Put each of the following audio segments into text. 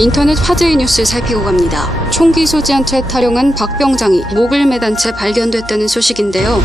인터넷 화제의 뉴스 살피고 갑니다. 총기 소지한 채 탈용한 박병장이 목을 매단 채 발견됐다는 소식인데요.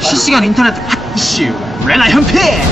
실시간 인터넷 핫이슈 레나 현패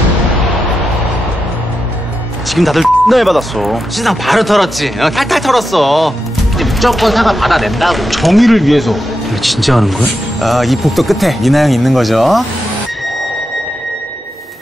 지금 다들 X나 열받았어. 시상 바로 털었지 어, 탈탈 털었어 이제 무조건 사과 받아낸다고 정의를 위해서 진짜 하는 거야? 아, 이 복도 끝에 이나 형이 있는 거죠.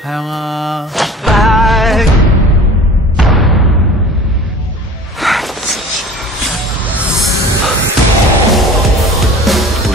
하영아.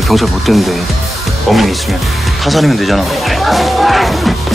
경찰 못 되는데 범인 있으면 타살이면 되잖아.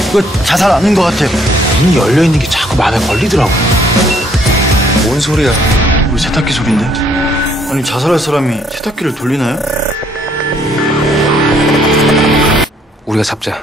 이거 자살 아닌 것 같아. 문이 열려 있는 게 자꾸 마음에 걸리더라고 뭔 소리야? 우리 세탁기 소리인데? 아니 자살할 사람이 세탁기를 돌리나요? 우리가 잡자.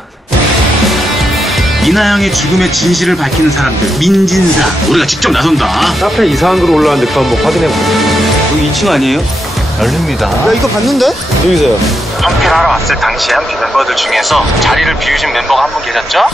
이나영의 죽음의 진실을 밝히는 사람들 민진사 우리가 직접 나선다 카페 이상한 글 올라왔는데 그거 한번 확인해보세요. 여기 2층 아니에요? 열립니다 야, 이거 봤는데? 여기서요. 한필 하러 왔을 당시에 한필 멤버들 중에서 자리를 비우신 멤버가 한 분 계셨죠?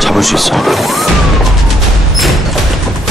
잡을 수 있어.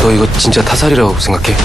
너 이거 진짜 타살이라고 생각해?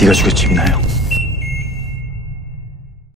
네가 죽였지, 임나영.